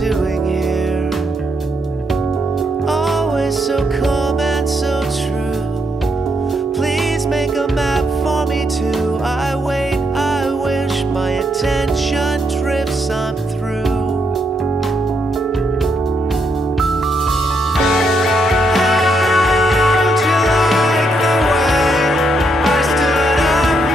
doing here? Always so cold.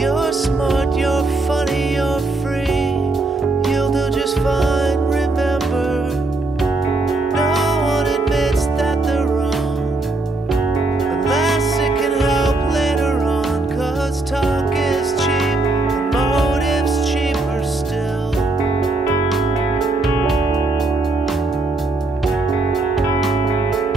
You're smart, you're